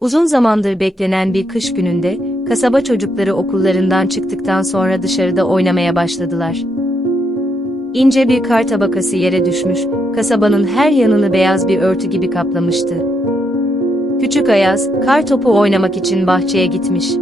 Uzun zamandır beklenen bir kış gününde, kasaba çocukları okullarından çıktıktan sonra dışarıda oynamaya başladılar. İnce bir kar tabakası yere düşmüş, kasabanın her yanını beyaz bir örtü gibi kaplamıştı. Küçük Ayaz, kar topu oynamak için bahçeye gitmiş.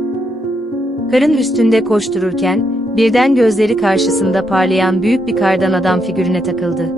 Karın üstünde koştururken, birden gözleri karşısında parlayan büyük bir kardan adam figürüne takıldı.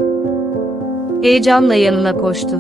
Heyecanla yanına koştu.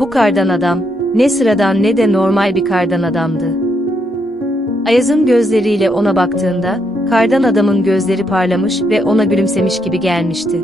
Bu kardan adam, ne sıradan ne de normal bir kardan adamdı. Ayaz'ın gözleriyle ona baktığında, kardan adamın gözleri parlamış ve ona gülümsemiş gibi gelmişti.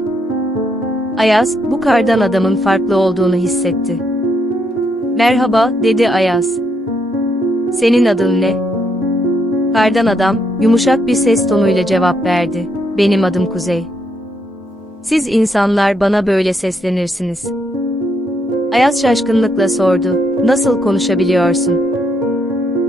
Ayaz, bu kardan adamın farklı olduğunu hissetti. Merhaba, dedi Ayaz. Senin adın ne? Kardan adam, yumuşak bir ses tonuyla cevap verdi. Benim adım Kuzey. Siz insanlar bana böyle seslenirsiniz. Ayaz şaşkınlıkla sordu. Nasıl konuşabiliyorsun?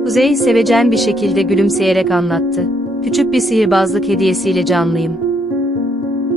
Kuzey sevecen bir şekilde gülümseyerek anlattı. Küçük bir sihirbazlık hediyesiyle canlıyım.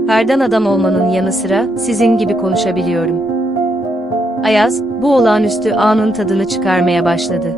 Kardan adam olmanın yanı sıra sizin gibi konuşabiliyorum. Ayaz, bu olağanüstü anın tadını çıkarmaya başladı.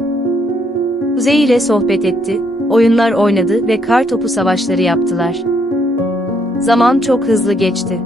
Kuzey ile sohbet etti, oyunlar oynadı ve kar topu savaşları yaptılar. Zaman çok hızlı geçti.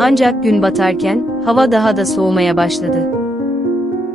Ancak gün batarken hava daha da soğumaya başladı.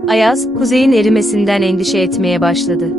Ayaz, kuzeyin erimesinden endişe etmeye başladı.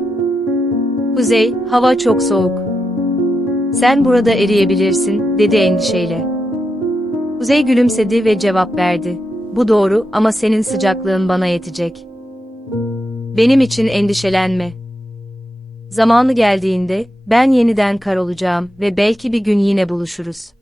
Kuzey, hava çok soğuk. Sen burada eriyebilirsin, dedi endişeyle. Kuzey gülümsedi ve cevap verdi. Bu doğru ama senin sıcaklığın bana yetecek. Benim için endişelenme. Zamanı geldiğinde ben yeniden kar olacağım ve belki bir gün yine buluşuruz.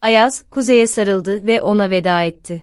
Ayaz, Kuzey'e sarıldı ve ona veda etti.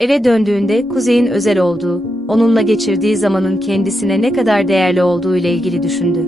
Eve döndüğünde Kuzey'in özel olduğu, onunla geçirdiği zamanın kendisine ne kadar değerli olduğu ile ilgili düşündü.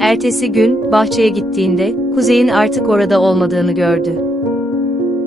Ertesi gün bahçeye gittiğinde Kuzey'in artık orada olmadığını gördü.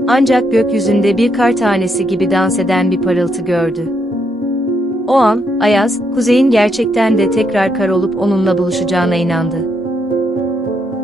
Ancak gökyüzünde bir kar tanesi gibi dans eden bir parıltı gördü. O an Ayaz, Kuzey'in gerçekten de tekrar kar olup onunla buluşacağına inandı.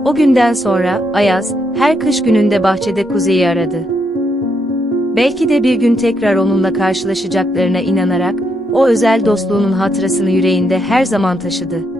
O günden sonra Ayaz her kış gününde bahçede Kuzey'i aradı. Belki de bir gün tekrar onunla karşılaşacaklarına inanarak o özel dostluğunun hatırasını yüreğinde her zaman taşıdı.